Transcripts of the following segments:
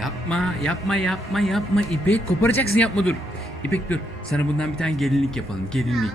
Yapma, yapma, yapma, yapma. İpek koparacaksın yapma dur. İpek dur. Sana bundan bir tane gelinlik yapalım. Gelinlik.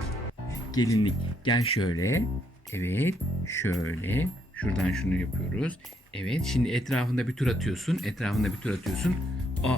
Gelinlik. Gel şöyle. Evet. Şöyle. Şuradan şunu yapıyoruz. Evet. Şimdi etrafında bir tur atıyorsun. Etrafında bir tur atıyorsun. Aa.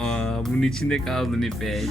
Aa bunun içinde kaldın İpek.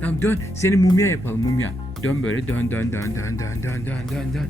Tamam dön. Seni mumya yapalım mumya. Dön böyle dön dön dön dön dön dön dön dön dön.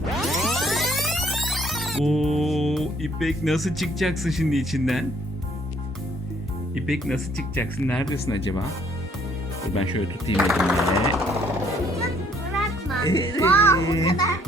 Oo İpek nasıl çıkacaksın şimdi içinden? İpek nasıl çıkacaksın? Neredesin acaba? Dur ben şöyle tutayım elimle. Bırakma. Evet. Wow, kadar.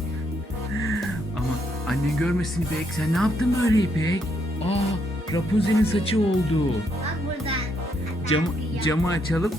Ama annen görmesin İpek. Sen ne yaptın böyle İpek? Aa Rapunzel'in saçı oldu. Bak buradan. Cam, camı açalım.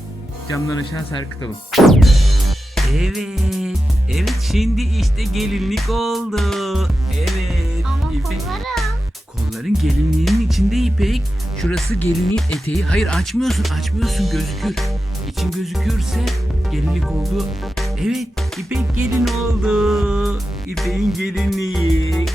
Camdan aşağı sarkıtalım. Evet. Evet şimdi işte gelinlik oldu. Evet. Ama İpek. kollarım. Kolların gelinliğinin içinde İpek. Şurası gelinliğin eteği. Hayır açmıyorsun açmıyorsun gözükür. İçin gözükürse gelinlik oldu. Evet İpek gelin oldu. İpek'in gelinliği.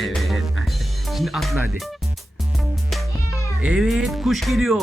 evet. Şimdi atla hadi. Evet kuş geliyor.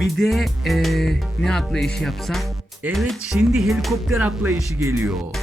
Bir de eee, ne atlayışı yapsam? Evet şimdi helikopter atlayışı geliyor.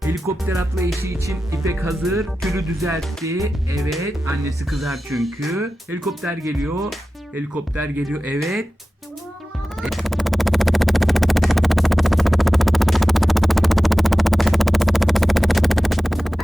Helikopter atlayışı için İpek hazır. Tülü düzeltti. Evet. Annesi kızar çünkü. Helikopter geliyor. Helikopter geliyor. Evet.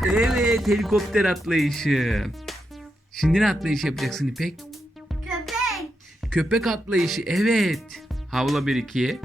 Evet helikopter atlayışı. Şimdi ne atlayışı yapacaksın İpek? Köpek. Atlayışı evet. Havla bir iki.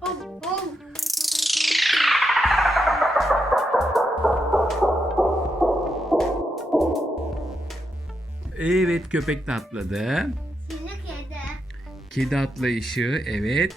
Hop hop. Evet köpek de atladı. Şimdi kedi. Kedi atlayışı evet.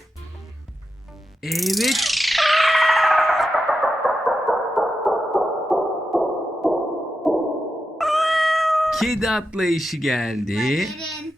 Evet. Kedi atlayışı geldi. Derin.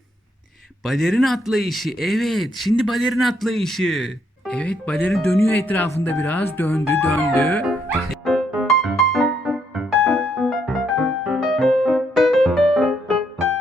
Balerin atlayışı evet. Şimdi balerin atlayışı. Evet balerin dönüyor etrafında biraz. Döndü döndü.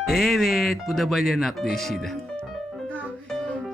Evet bu da balerin atlayışıydı.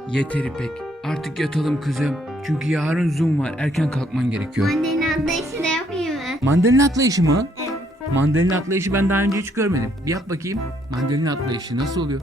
Yeter İpek. Artık yatalım kızım. Çünkü yarın zoom var. Erken kalkman gerekiyor. Annenin atlayışı da yapayım mı? Mandalina atlayışı mı? Evet. Mandalina atlayışı ben daha önce hiç görmedim. Bir yap bakayım. Mandalina atlayışı nasıl oluyor?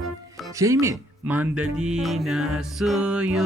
Şey mi? Mandalina suyu.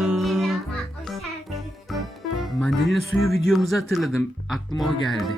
Mandalina suyu videomuzu hatırladım. Aklıma o geldi.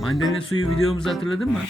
Mandalina suyu videomuzu hatırladın mı?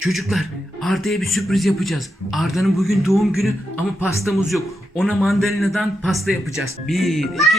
Çocuklar Arda'ya bir sürpriz yapacağız. Arda'nın bugün doğum günü ama pastamız yok. Ona mandalinadan pasta yapacağız. Bir, iki,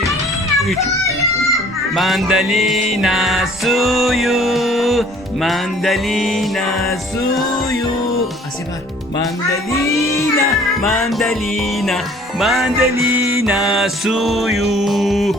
üç. Mandalina suyu, mandalina suyu. Asibar, mandalina, mandalina, mandalina suyu.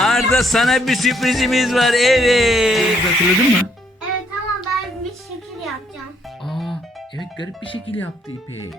Arda sana bir sürprizimiz var evet. Hatırladın mı? Evet ama ben bir şekil yapacağım. Aa, evet garip bir şekil yaptı İpek.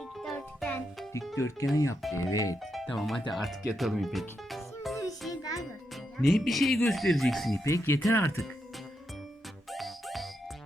Dikdörtgen. Dikdörtgen yaptı evet. Tamam hadi artık yatalım İpek. Şimdi bir şey daha göstereceğim. Ne bir şey göstereceksin İpek? Yeter artık.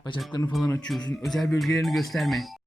Bacaklarını falan açıyorsun. Özel bölgelerini gösterme.